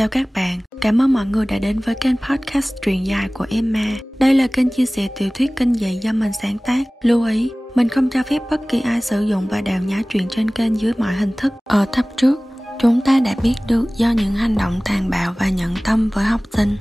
Chào các bạn, cảm ơn mọi người đã đến với kênh podcast truyện dài của Emma. Đây là kênh chia sẻ tiểu thuyết kinh dị do mình sáng tác. Lưu ý, mình không cho phép bất kỳ ai sử dụng và đào nhá chuyện trên kênh dưới mọi hình thức. Ở tập trước, chúng ta đã biết được do những hành động tàn bạo và nhận tâm với học sinh.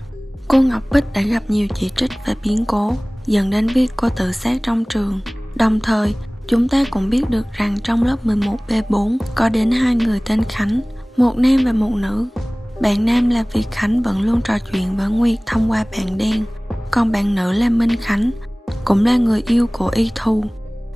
Cô Ngọc Bích đã gặp nhiều chỉ trích và biến cố, dẫn đến việc cô tự sát trong trường. Đồng thời, chúng ta cũng biết được rằng trong lớp 11B4 có đến hai người tên Khánh, một nam và một nữ. Bạn nam là Việt Khánh vẫn luôn trò chuyện với Nguyệt thông qua bạn đen, còn bạn nữ là Minh Khánh, cũng là người yêu của Y Thu.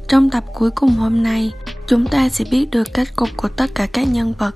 Trong tập cuối cùng hôm nay, chúng ta sẽ biết được kết cục của tất cả các nhân vật.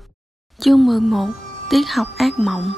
Chương 11 Tiết học ác mộng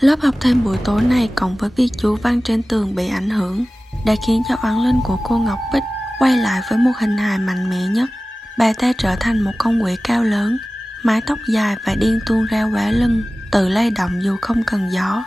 Lớp học thêm buổi tối này cộng với việc chú văn trên tường bị ảnh hưởng đã khiến cho oán linh của cô Ngọc Bích quay lại với một hình hài mạnh mẽ nhất. Bà ta trở thành một con quỷ cao lớn, mái tóc dài và điên tuôn ra quả lưng, tự lay động dù không cần gió.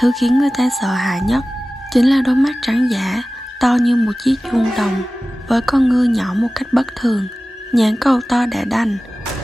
Thứ khiến người ta sợ hãi nhất chính là đôi mắt trắng giả, to như một chiếc chuông đồng, với con ngươi nhỏ một cách bất thường. Nhãn cầu to đã đành,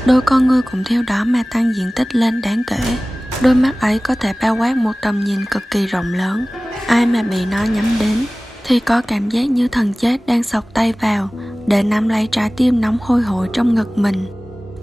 đôi con ngươi cũng theo đó mà tăng diện tích lên đáng kể. Đôi mắt ấy có thể bao quát một tầm nhìn cực kỳ rộng lớn. Ai mà bị nó nhắm đến thì có cảm giác như thần chết đang sọc tay vào để nắm lấy trái tim nóng hôi hổi trong ngực mình.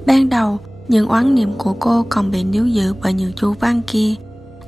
Ban đầu, những oán niệm của cô còn bị níu giữ bởi những chú văn kia.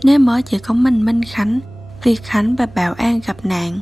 Nếu mới chỉ có mình Minh Khánh, Việt Khánh và Bảo An gặp nạn.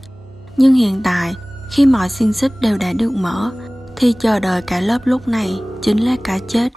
Nhưng hiện tại, khi mọi xiên xích đều đã được mở, thì chờ đợi cả lớp lúc này chính là cả chết.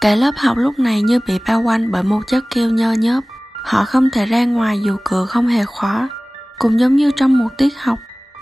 Cả lớp học lúc này như bị bao quanh bởi một chất keo nhơ nhớp. Họ không thể ra ngoài dù cửa không hề khóa. Cũng giống như trong một tiết học,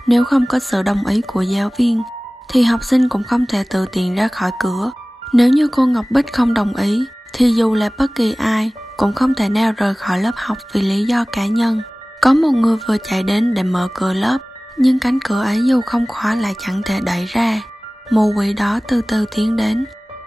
nếu không có sự đồng ý của giáo viên, thì học sinh cũng không thể tự tiện ra khỏi cửa. Nếu như cô Ngọc Bích không đồng ý, thì dù là bất kỳ ai cũng không thể nào rời khỏi lớp học vì lý do cá nhân. Có một người vừa chạy đến để mở cửa lớp, nhưng cánh cửa ấy dù không khóa lại chẳng thể đẩy ra. Mù quỷ đó từ từ tiến đến,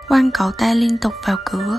quăng cậu ta liên tục vào cửa.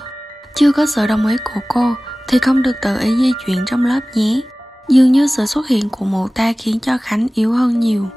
Chưa có sự đồng ý của cô thì không được tự ý di chuyển trong lớp nhé. Dường như sự xuất hiện của mụ ta khiến cho Khánh yếu hơn nhiều.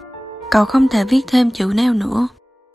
Cậu không thể viết thêm chữ nào nữa.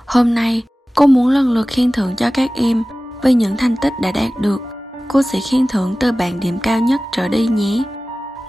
Hôm nay, cô muốn lần lượt khen thưởng cho các em vì những thành tích đã đạt được. Cô sẽ khen thưởng từ bảng điểm cao nhất trở đi nhé.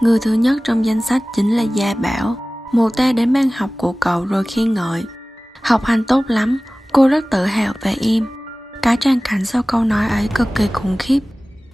Người thứ nhất trong danh sách chính là Gia Bảo. Mụ ta đến ban học của cậu rồi khen ngợi. Học hành tốt lắm, cô rất tự hào về em. Cái trang cảnh sau câu nói ấy cực kỳ khủng khiếp.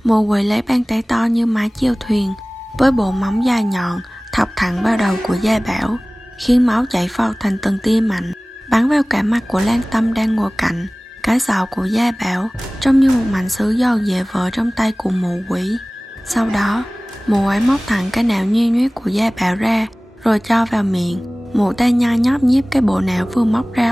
Mụ quỳ lấy bàn tay to như mái chèo thuyền, với bộ móng dài nhọn thọc thẳng vào đầu của Gia Bảo, khiến máu chảy phao thành từng tia mạnh, bắn vào cả mặt của Lan Tâm đang ngồi cạnh. Cái sọ của Gia Bảo trông như một mảnh sứ giòn dễ vỡ trong tay của mụ quỷ. Sau đó, mụ ấy móc thẳng cái não nhuê nhuyết của Gia Bảo ra, rồi cho vào miệng. Mụ tay nhai nhóp nhiếp cái bộ não vừa móc ra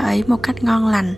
ấy một cách ngon lành.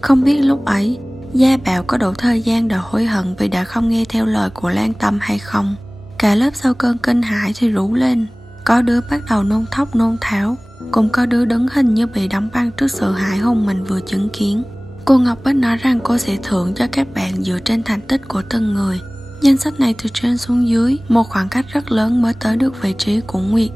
Không biết lúc ấy, Gia Bảo có đủ thời gian để hối hận vì đã không nghe theo lời của Lan Tâm hay không. Cả lớp sau cơn kinh hãi thì rú lên Có đứa bắt đầu nôn thóc nôn tháo cũng có đứa đứng hình như bị đóng băng trước sự hãi hùng mình vừa chứng kiến. Cô Ngọc Bích nói rằng cô sẽ thưởng cho các bạn dựa trên thành tích của từng người. Danh sách này từ trên xuống dưới Một khoảng cách rất lớn mới tới được vị trí của Nguyệt.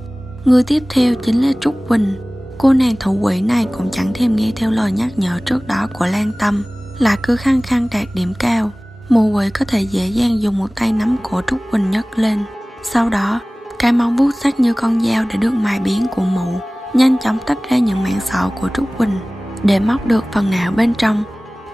Người tiếp theo chính là Trúc Quỳnh. Cô nàng thủ quỷ này cũng chẳng thêm nghe theo lời nhắc nhở trước đó của Lan Tâm Là cứ khăng khăng đạt điểm cao. Mù quỷ có thể dễ dàng dùng một tay nắm cổ Trúc Quỳnh nhấc lên. Sau đó, cái móng vuốt sắc như con dao đã được mài biến của mụ, nhanh chóng tách ra những mạng sọ của Trúc Quỳnh để móc được phần não bên trong.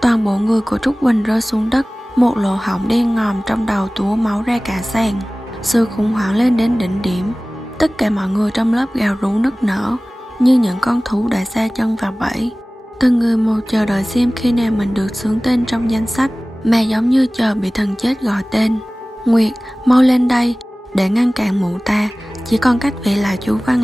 Toàn bộ người của Trúc Quỳnh rơi xuống đất, một lỗ hổng đen ngòm trong đầu túa máu ra cả sàn. Sự khủng hoảng lên đến đỉnh điểm. Tất cả mọi người trong lớp gào rú nức nở, như những con thú đã xa chân vào bẫy. Từng người một chờ đợi xem khi nào mình được xướng tên trong danh sách mà giống như chờ bị thần chết gọi tên nguyệt mau lên đây để ngăn cản mụ ta chỉ còn cách vẽ lại chú văn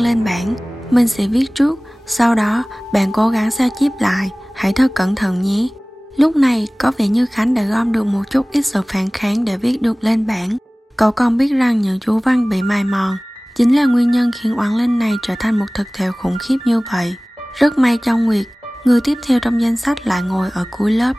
lên bảng mình sẽ viết trước sau đó bạn cố gắng sao chép lại. Hãy thật cẩn thận nhé. Lúc này có vẻ như khánh đã gom được một chút ít sự phản kháng để viết được lên bảng. Cậu còn biết rằng những chú văn bị mài mòn chính là nguyên nhân khiến oán linh này trở thành một thực thể khủng khiếp như vậy. Rất may cho nguyệt người tiếp theo trong danh sách lại ngồi ở cuối lớp.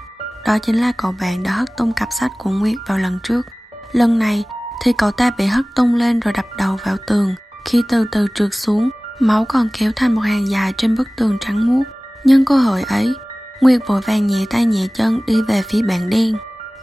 Đó chính là cậu bạn đã hất tung cặp sách của Nguyệt vào lần trước. Lần này thì cậu ta bị hất tung lên rồi đập đầu vào tường. Khi từ từ trượt xuống, máu còn kéo thành một hàng dài trên bức tường trắng muốt. Nhân cơ hội ấy, Nguyệt vội vàng nhẹ tay nhẹ chân đi về phía bàn đen.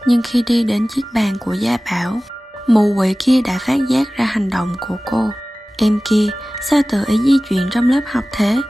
Nhưng khi đi đến chiếc bàn của Gia Bảo, Mụ quỷ kia đã phát giác ra hành động của cô. Em kia, sao tự ý di chuyển trong lớp học thế?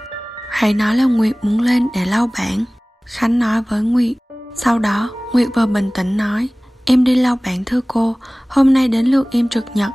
Hãy nói là Nguyệt muốn lên để lau bảng. Khánh nói với Nguyệt. Sau đó, Nguyệt vừa bình tĩnh nói, em đi lau bảng thưa cô, hôm nay đến lượt em trực nhật.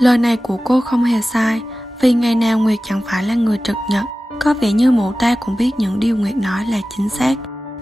Lời này của cô không hề sai, vì ngày nào Nguyệt chẳng phải là người trực nhật. Có vẻ như mụ ta cũng biết những điều Nguyệt nói là chính xác.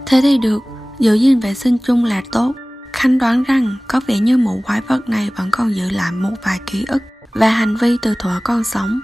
Thế thì được, giữ gìn vệ sinh chung là tốt. KhaNh đoán rằng có vẻ như mụ quái vật này vẫn còn giữ lại một vài ký ức và hành vi từ thuở con sống.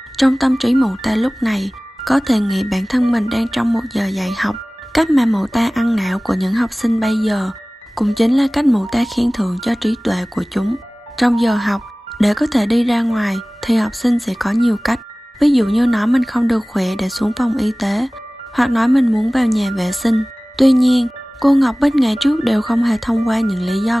Trong tâm trí mụ ta lúc này, có thể nghĩ bản thân mình đang trong một giờ dạy học. Cách mà mụ ta ăn não của những học sinh bây giờ cũng chính là cách mụ ta khen thưởng cho trí tuệ của chúng. Trong giờ học, để có thể đi ra ngoài thì học sinh sẽ có nhiều cách. Ví dụ như nói mình không được khỏe để xuống phòng y tế, hoặc nói mình muốn vào nhà vệ sinh. Tuy nhiên, cô Ngọc Bích ngày trước đều không hề thông qua những lý do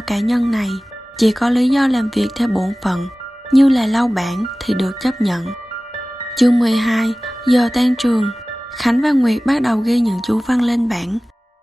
cá nhân này. Chỉ có lý do làm việc theo bổn phận, như là lau bảng thì được chấp nhận. Chương 12, giờ tan trường, Khánh và Nguyệt bắt đầu ghi những chú văn lên bảng,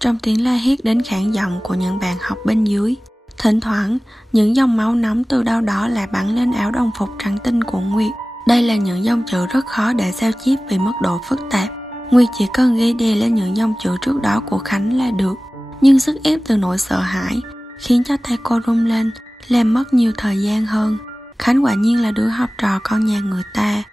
trong tiếng la hét đến khản giọng của những bạn học bên dưới. Thỉnh thoảng, những dòng máu nóng từ đâu đó lại bắn lên áo đồng phục trắng tinh của Nguyệt. Đây là những dòng chữ rất khó để sao chép vì mức độ phức tạp. Nguyệt chỉ cần ghi đè lên những dòng chữ trước đó của Khánh là được. Nhưng sức ép từ nỗi sợ hãi khiến cho tay cô rung lên, làm mất nhiều thời gian hơn. Khánh quả nhiên là đứa học trò con nhà người ta.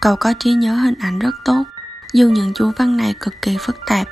Cậu có trí nhớ hình ảnh rất tốt, dù những chú văn này cực kỳ phức tạp.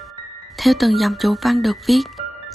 Theo từng dòng chú văn được viết,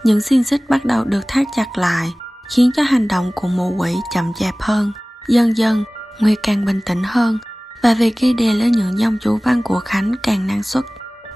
những xiên xích bắt đầu được thắt chặt lại, khiến cho hành động của mụ quỷ chậm chạp hơn. Dần dần, Nguyệt càng bình tĩnh hơn, và việc ghi đề lên những dòng chú văn của Khánh càng năng suất.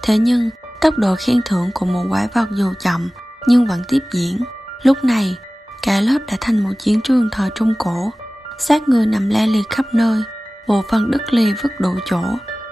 Thế nhưng, tốc độ khen thưởng của một quái vật dù chậm nhưng vẫn tiếp diễn. Lúc này, cả lớp đã thành một chiến trường thời Trung Cổ. xác người nằm la liệt khắp nơi, bộ phận đứt lìa vứt đủ chỗ.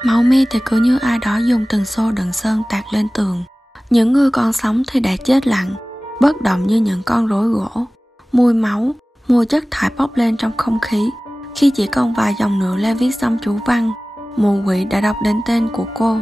Máu me thì cứ như ai đó dùng từng xô đựng sơn tạt lên tường. Những người còn sống thì đã chết lặng, bất động như những con rối gỗ. Mùi máu, mùi chất thải bốc lên trong không khí. Khi chỉ còn vài dòng nữa la viết xong chú văn, mù quỷ đã đọc đến tên của cô.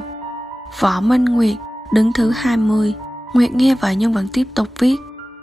Võ Minh Nguyệt, đứng thứ 20. Nguyệt nghe vậy nhưng vẫn tiếp tục viết.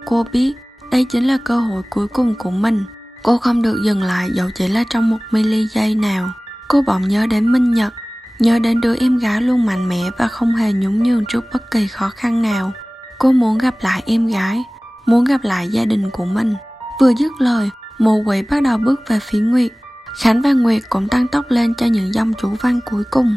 Cô biết đây chính là cơ hội cuối cùng của mình. Cô không được dừng lại dẫu chỉ là trong một mili giây nào. Cô bỗng nhớ đến Minh Nhật, nhớ đến đứa em gái luôn mạnh mẽ và không hề nhún nhường trước bất kỳ khó khăn nào. Cô muốn gặp lại em gái, muốn gặp lại gia đình của mình. Vừa dứt lời, mù quỷ bắt đầu bước về phía Nguyệt. Khánh và Nguyệt cũng tăng tốc lên cho những dòng chủ văn cuối cùng.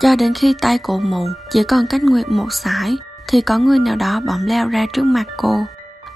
Cho đến khi tay của mụ chỉ còn cách Nguyệt một sải, thì có người nào đó bỗng leo ra trước mặt cô.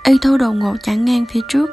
Y Thu đột ngột chắn ngang phía trước.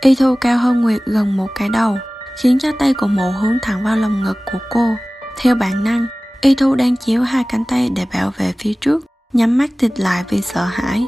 Y Thu cao hơn Nguyệt gần một cái đầu, khiến cho tay của mụ hướng thẳng vào lồng ngực của cô. Theo bản năng, Y Thu đang chiếu hai cánh tay để bảo vệ phía trước, nhắm mắt thịt lại vì sợ hãi.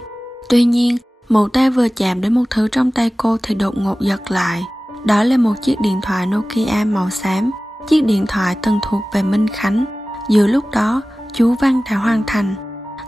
Tuy nhiên, một tay vừa chạm đến một thứ trong tay cô thì đột ngột giật lại. Đó là một chiếc điện thoại Nokia màu xám, chiếc điện thoại từng thuộc về Minh Khánh. Giữa lúc đó, chú Văn đã hoàn thành.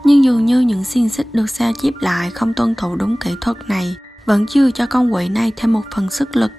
Nhưng dường như những xiên xích được sao chép lại không tuân thủ đúng kỹ thuật này, vẫn chưa cho con quỷ này thêm một phần sức lực.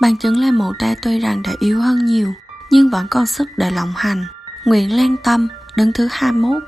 Bằng chứng là mộ ta tuy rằng đã yếu hơn nhiều, nhưng vẫn còn sức để lộng hành. Nguyện Lan Tâm, đứng thứ 21.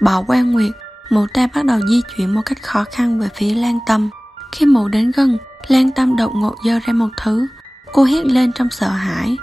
Bỏ qua Nguyệt, mụ ta bắt đầu di chuyển một cách khó khăn về phía Lan Tâm. Khi mụ đến gần, Lan Tâm đột ngột giơ ra một thứ. Cô hét lên trong sợ hãi.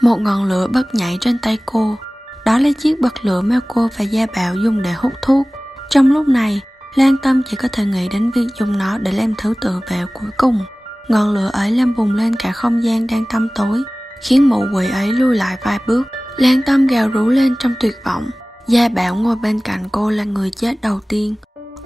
Một ngọn lửa bật nhảy trên tay cô. Đó là chiếc bật lửa mà cô và Gia Bảo dùng để hút thuốc. Trong lúc này, Lan Tâm chỉ có thể nghĩ đến việc dùng nó để làm thứ tự vệ cuối cùng. Ngọn lửa ấy làm bùng lên cả không gian đang tăm tối, khiến mụ quỷ ấy lui lại vài bước. Lan Tâm gào rú lên trong tuyệt vọng. Gia Bảo ngồi bên cạnh cô là người chết đầu tiên.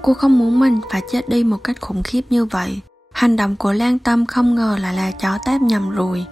Cô không muốn mình phải chết đi một cách khủng khiếp như vậy. Hành động của Lan Tâm không ngờ lại là chó táp nhầm rồi.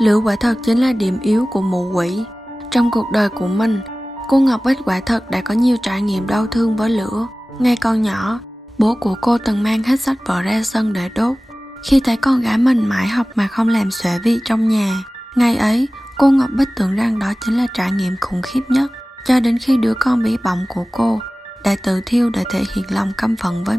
Lửa quả thật chính là điểm yếu của mụ quỷ. Trong cuộc đời của mình, cô Ngọc Bích quả thật đã có nhiều trải nghiệm đau thương với lửa. Ngay con nhỏ, bố của cô từng mang hết sách vở ra sân để đốt. Khi thấy con gái mình mãi học mà không làm xòe vị trong nhà, ngày ấy cô Ngọc Bích tưởng rằng đó chính là trải nghiệm khủng khiếp nhất. Cho đến khi đứa con bí bỏng của cô đã tự thiêu để thể hiện lòng căm phận với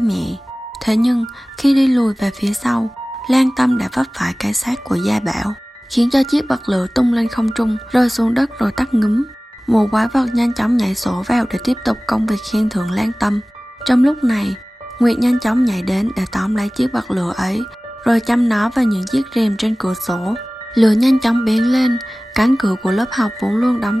mẹ. Thế nhưng, khi đi lùi về phía sau, Lan Tâm đã vấp phải cái xác của Gia Bảo, khiến cho chiếc bật lửa tung lên không trung, rơi xuống đất rồi tắt ngúm. Một quái vật nhanh chóng nhảy sổ vào để tiếp tục công việc khen thưởng Lan Tâm. Trong lúc này, Nguyệt nhanh chóng nhảy đến để tóm lấy chiếc bật lửa ấy, rồi chăm nó vào những chiếc rèm trên cửa sổ. Lửa nhanh chóng bén lên, cánh cửa của lớp học vốn luôn đóng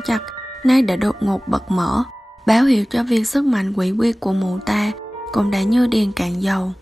chặt, nay đã đột ngột bật mở, báo hiệu cho việc sức mạnh quỷ quyệt của mụ ta cũng đã như điền cạn dầu.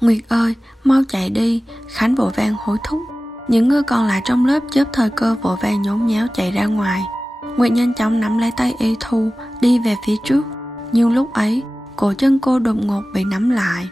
Nguyệt ơi, mau chạy đi, Khánh vội vàng hối thúc. Những người còn lại trong lớp chớp thời cơ vội vàng nhốn nháo chạy ra ngoài. Nguyệt nhanh chóng nắm lấy tay y thu, đi về phía trước. Nhưng lúc ấy, cổ chân cô đột ngột bị nắm lại.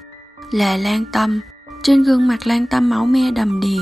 Là Lan Tâm, trên gương mặt Lan Tâm máu me đầm đìa.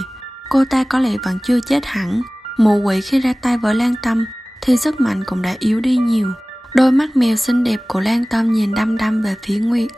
Cô ta có lẽ vẫn chưa chết hẳn. Mụ quỷ khi ra tay với Lan Tâm thì sức mạnh cũng đã yếu đi nhiều. Đôi mắt mèo xinh đẹp của Lan Tâm nhìn đăm đăm về phía Nguyệt.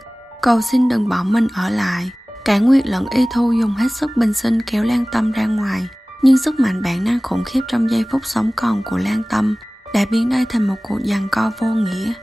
Cầu xin đừng bỏ mình ở lại. Cả Nguyệt lẫn Y Thu dùng hết sức bình sinh kéo Lan Tâm ra ngoài. Nhưng sức mạnh bản năng khủng khiếp trong giây phút sống còn của Lan Tâm đã biến đây thành một cuộc giằng co vô nghĩa.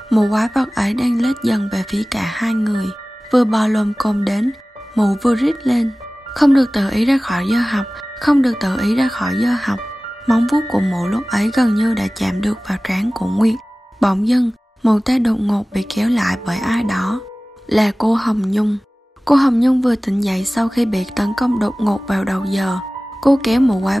Mụ quái vật ấy đang lết dần về phía cả hai người. Vừa bò lồm cồm đến, mụ vừa rít lên. Không được tự ý ra khỏi giờ học, không được tự ý ra khỏi giờ học. Móng vuốt của mụ lúc ấy gần như đã chạm được vào trán của Nguyệt. Bỗng dưng, mụ ta đột ngột bị kéo lại bởi ai đó. Là cô Hồng Nhung. Cô Hồng Nhung vừa tỉnh dậy sau khi bị tấn công đột ngột vào đầu giờ. Cô kéo mụ quái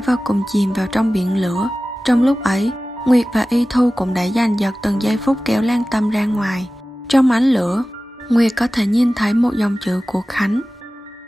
vật cùng chìm vào trong biển lửa. Trong lúc ấy, Nguyệt và Y Thu cũng đã giành giật từng giây phút kéo Lan Tâm ra ngoài. Trong ánh lửa, Nguyệt có thể nhìn thấy một dòng chữ của Khánh.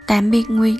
Tạm biệt Nguyệt.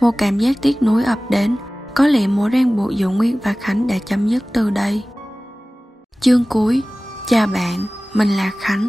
Một cảm giác tiếc nuối ập đến, có lẽ mối ràng buộc giữa Nguyệt và Khánh đã chấm dứt từ đây. Chương cuối Chào bạn, mình là Khánh.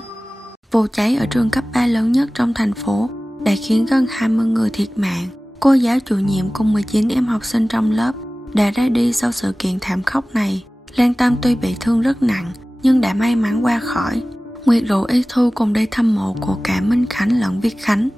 Vụ cháy ở trường cấp 3 lớn nhất trong thành phố đã khiến gần 20 người thiệt mạng. Cô giáo chủ nhiệm cùng 19 em học sinh trong lớp đã ra đi sau sự kiện thảm khốc này. Lan Tâm tuy bị thương rất nặng nhưng đã may mắn qua khỏi. Nguyệt rủ Y Thu cùng đi thăm mộ của cả Minh Khánh lẫn Viết Khánh.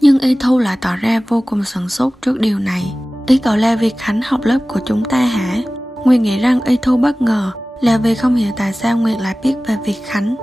Nhưng Y Thu lại tỏ ra vô cùng sửng sốt trước điều này. Ý cậu là Việt Khánh học lớp của chúng ta hả? Nguyệt nghĩ rằng Y Thu bất ngờ là vì không hiểu tại sao Nguyệt lại biết về Việt Khánh.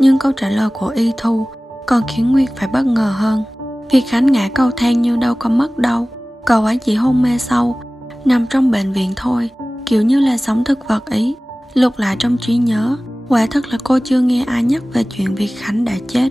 Nhưng câu trả lời của Y Thu còn khiến Nguyệt phải bất ngờ hơn. Việt Khánh ngã cầu thang như đâu có mất đâu. Cậu ấy chỉ hôn mê sâu, nằm trong bệnh viện thôi, kiểu như là sống thực vật ý. Lục lại trong trí nhớ, quả thật là cô chưa nghe ai nhắc về chuyện Việt Khánh đã chết.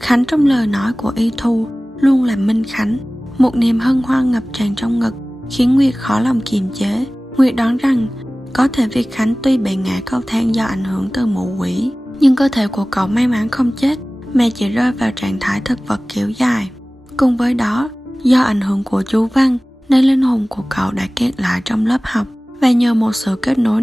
Khánh trong lời nói của Y Thu luôn là Minh Khánh. Một niềm hân hoan ngập tràn trong ngực khiến Nguyệt khó lòng kiềm chế. Nguyệt đoán rằng có thể Việt Khánh tuy bị ngã cầu thang do ảnh hưởng từ mụ quỷ, nhưng cơ thể của cậu may mắn không chết mà chỉ rơi vào trạng thái thực vật kéo dài. Cùng với đó, do ảnh hưởng của chú Văn nên linh hồn của cậu đã kết lại trong lớp học và nhờ một sự kết nối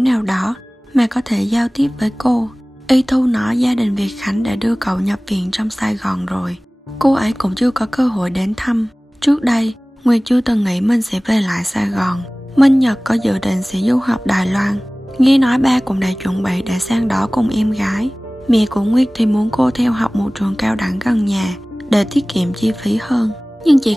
nào đó mà có thể giao tiếp với cô. Y Thu nói gia đình Việt Khánh đã đưa cậu nhập viện trong Sài Gòn rồi. Cô ấy cũng chưa có cơ hội đến thăm. Trước đây, Nguyệt chưa từng nghĩ mình sẽ về lại Sài Gòn. Minh Nhật có dự định sẽ du học Đài Loan. Nghe nói ba cũng đã chuẩn bị để sang đó cùng em gái. Mẹ của Nguyệt thì muốn cô theo học một trường cao đẳng gần nhà để tiết kiệm chi phí hơn. Nhưng chỉ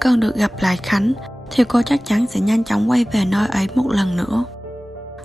cần được gặp lại Khánh thì cô chắc chắn sẽ nhanh chóng quay về nơi ấy một lần nữa.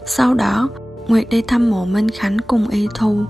Sau đó, Nguyệt đi thăm mộ Minh Khánh cùng Y Thu.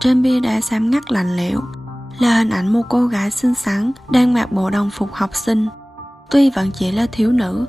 Trên bia đá xám ngắt lạnh lẽo là hình ảnh một cô gái xinh xắn đang mặc bộ đồng phục học sinh. Tuy vẫn chỉ là thiếu nữ,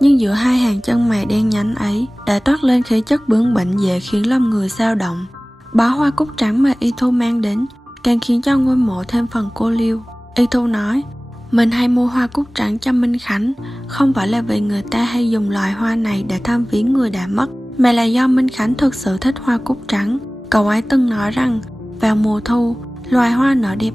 nhưng giữa hai hàng chân mày đen nhánh ấy đã toát lên khí chất bướng bỉnh dễ khiến lòng người sao động. Bó hoa cúc trắng mà Y Thu mang đến càng khiến cho ngôi mộ thêm phần cô liêu. Y Thu nói, mình hay mua hoa cúc trắng cho Minh Khánh, không phải là vì người ta hay dùng loài hoa này để thăm viếng người đã mất, mà là do Minh Khánh thực sự thích hoa cúc trắng. Cậu ấy từng nói rằng, vào mùa thu, loài hoa nở đẹp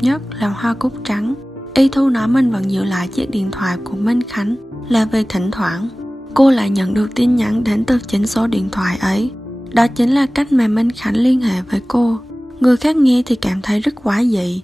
nhất là hoa cúc trắng. Y Thu nói mình vẫn giữ lại chiếc điện thoại của Minh Khánh là vì thỉnh thoảng cô lại nhận được tin nhắn đến từ chính số điện thoại ấy. Đó chính là cách mà Minh Khánh liên hệ với cô. Người khác nghe thì cảm thấy rất quá dị.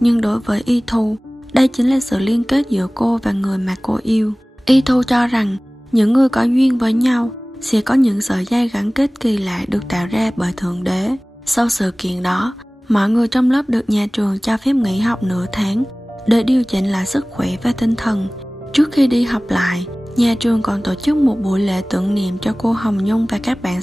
Nhưng đối với Y Thu, đây chính là sự liên kết giữa cô và người mà cô yêu. Y Thu cho rằng những người có duyên với nhau sẽ có những sợi dây gắn kết kỳ lạ được tạo ra bởi Thượng Đế. Sau sự kiện đó, mọi người trong lớp được nhà trường cho phép nghỉ học nửa tháng để điều chỉnh lại sức khỏe và tinh thần. Trước khi đi học lại, nhà trường còn tổ chức một buổi lễ tưởng niệm cho cô Hồng Nhung và các bạn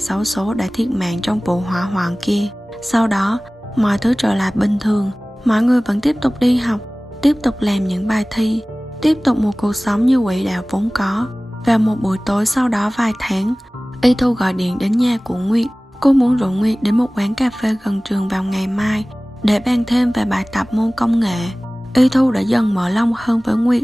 xấu số đã thiệt mạng trong vụ hỏa hoạn kia. Sau đó, mọi thứ trở lại bình thường, mọi người vẫn tiếp tục đi học, tiếp tục làm những bài thi, tiếp tục một cuộc sống như quỹ đạo vốn có. Và một buổi tối sau đó vài tháng, Y Thu gọi điện đến nhà của Nguyệt. Cô muốn rủ Nguyệt đến một quán cà phê gần trường vào ngày mai để bàn thêm về bài tập môn công nghệ. Y Thu đã dần mở lòng hơn với Nguyệt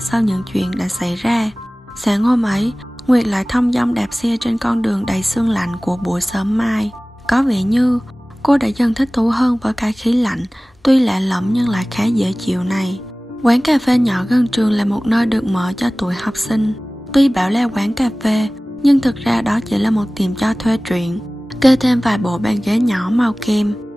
sau những chuyện đã xảy ra. Sáng hôm ấy, Nguyệt lại thông dong đạp xe trên con đường đầy sương lạnh của buổi sớm mai. Có vẻ như cô đã dần thích thú hơn với cái khí lạnh, tuy lạ lẫm nhưng lại khá dễ chịu này. Quán cà phê nhỏ gần trường là một nơi được mở cho tuổi học sinh. Tuy bảo là quán cà phê, nhưng thực ra đó chỉ là một tiệm cho thuê truyện. Kê thêm vài bộ bàn ghế nhỏ màu kem.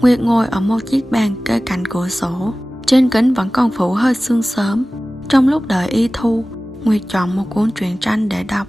Nguyệt ngồi ở một chiếc bàn kê cạnh cửa sổ. Trên kính vẫn còn phủ hơi sương sớm. Trong lúc đợi y thu, Nguyệt chọn một cuốn truyện tranh để đọc.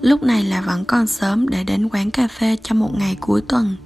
Lúc này là vẫn còn sớm để đến quán cà phê cho một ngày cuối tuần.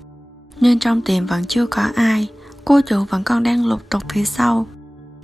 Nên trong tiệm vẫn chưa có ai, cô chủ vẫn còn đang lục tục phía sau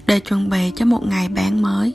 để chuẩn bị cho một ngày bán mới.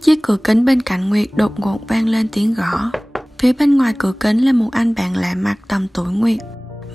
Chiếc cửa kính bên cạnh Nguyệt đột ngột vang lên tiếng gõ. Phía bên ngoài cửa kính là một anh bạn lạ mặt tầm tuổi Nguyệt,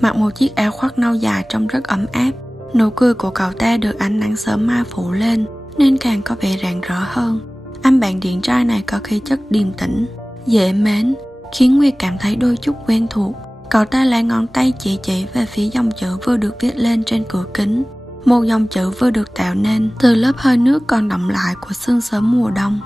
mặc một chiếc áo khoác nâu dài trông rất ấm áp. Nụ cười của cậu ta được ánh nắng sớm mai phủ lên nên càng có vẻ rạng rỡ hơn. Anh bạn điện trai này có khí chất điềm tĩnh, dễ mến, khiến Nguyệt cảm thấy đôi chút quen thuộc. Cậu ta lại ngón tay chỉ chỉ về phía dòng chữ vừa được viết lên trên cửa kính. Một dòng chữ vừa được tạo nên từ lớp hơi nước còn đọng lại của sương sớm mùa đông.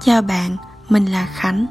Chào bạn, mình là Khánh.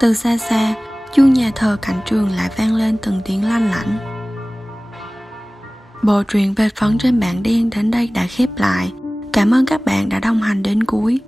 Từ xa xa, chuông nhà thờ cạnh trường lại vang lên từng tiếng lanh lảnh. Bộ truyện về phấn trên bảng đen đến đây đã khép lại. Cảm ơn các bạn đã đồng hành đến cuối.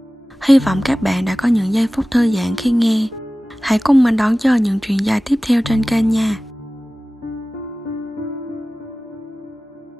Hy vọng các bạn đã có những giây phút thư giãn khi nghe. Hãy cùng mình đón chờ những truyện dài tiếp theo trên kênh nha.